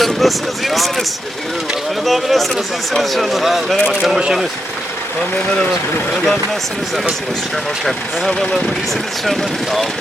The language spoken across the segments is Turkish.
Muhtarım nasılsınız? İyi misiniz? Mehmet abi nasılsınız? İyisiniz inşallah. Merhaba. Başkanım başkanım. Tamam merhaba. Mehmet abi nasılsınız? İyi misiniz? Hoş geldiniz. Merhabalar. İyisiniz inşallah. Sağ olun.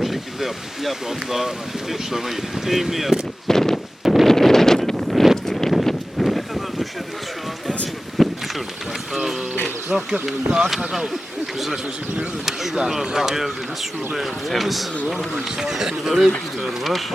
Bu şekilde yaptık. Şu an daha hoşlarına gitti. Eğimli yaptınız. Ne kadar döşediniz şu anda? Şurada. Güzel. Şuralarda geldiniz. Şurada yaptınız. Şurada bir miktar var.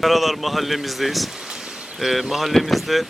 Karalar mahallemizdeyiz. Ee, mahallemizde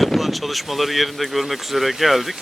yapılan çalışmaları yerinde görmek üzere geldik.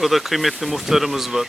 Burada kıymetli muhtarımız var.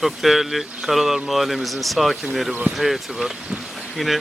Çok değerli Karalar mahallemizin sakinleri var, heyeti var. Yine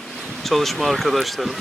çalışma arkadaşlarım,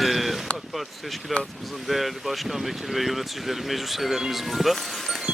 ee, AK Parti teşkilatımızın değerli başkan vekili ve yöneticileri, meclis üyelerimiz burada.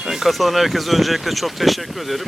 Ben katılan herkese öncelikle çok teşekkür ederim.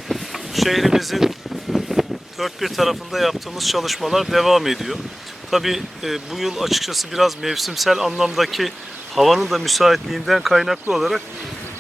Şehrimizin dört bir tarafında yaptığımız çalışmalar devam ediyor. Tabii e, bu yıl açıkçası biraz mevsimsel anlamdaki havanın da müsaitliğinden kaynaklı olarak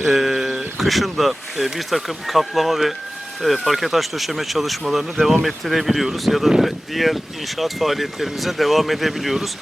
e, kışın da e, bir takım kaplama ve e, parke taş döşeme çalışmalarını devam ettirebiliyoruz ya da diğer inşaat faaliyetlerimize devam edebiliyoruz.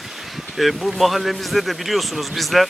E, bu mahallemizde de biliyorsunuz bizler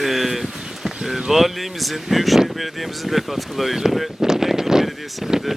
e, e, valiliğimizin, Büyükşehir Belediye'mizin de katkılarıyla ve İnegöl Belediyesi'nin de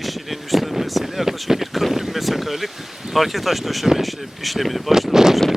işçiliğin üstlenmesiyle yaklaşık bir 40 bin metrekarelik parke taş döşeme işlem- işlemini başlatmıştık.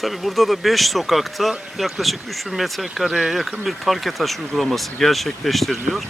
Tabi burada da 5 sokakta yaklaşık 3000 metrekareye yakın bir parke taş uygulaması gerçekleştiriliyor.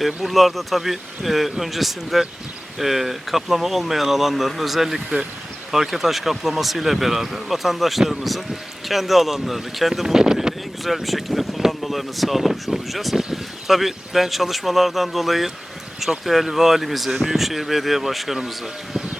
E, buralarda tabi öncesinde e, kaplama olmayan alanların özellikle parke taş kaplaması ile beraber vatandaşlarımızın kendi alanlarını, kendi mulklerini en güzel bir şekilde kullanmalarını sağlamış olacağız. Tabi ben çalışmalardan dolayı çok değerli valimize, Büyükşehir Belediye Başkanımıza,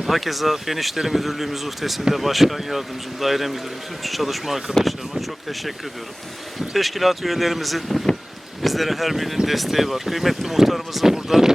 hakeza Fen İşleri Müdürlüğümüz uhdesinde Başkan Yardımcım, Daire Müdürüm, tüm çalışma arkadaşlarıma çok teşekkür ediyorum. Teşkilat üyelerimizin bizlere her birinin desteği var. Kıymetli muhtarımızın burada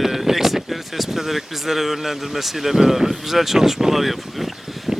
e, eksikleri tespit ederek bizlere yönlendirmesiyle beraber güzel çalışmalar yapılıyor.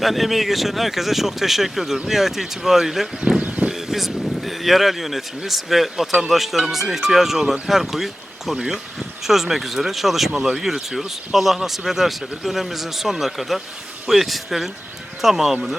Ben emeği geçen herkese çok teşekkür ediyorum. Nihayet itibariyle e, biz e, yerel yönetimimiz ve vatandaşlarımızın ihtiyacı olan her koyu konuyu çözmek üzere çalışmalar yürütüyoruz. Allah nasip ederse de dönemimizin sonuna kadar bu eksiklerin tamamını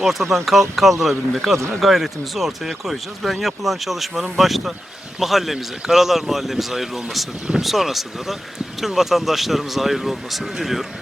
ortadan kal- kaldırabilmek adına gayretimizi ortaya koyacağız. Ben yapılan çalışmanın başta mahallemize, Karalar mahallemize hayırlı olmasını diliyorum. Sonrasında da tüm vatandaşlarımıza hayırlı olmasını diliyorum.